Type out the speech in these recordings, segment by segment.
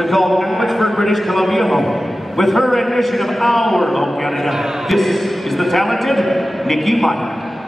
to call Abbotsford, British Columbia home. With her rendition of Our Home Canada, this is the talented Nicki Meier.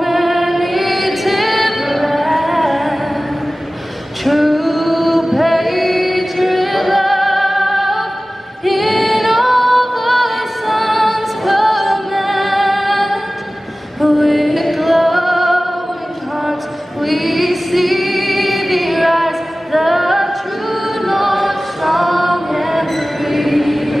We see thee rise, the true North strong and free.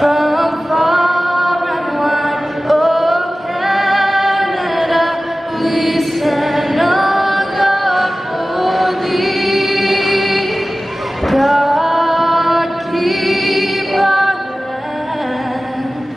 From far and wide, Canada, we. God keep our land.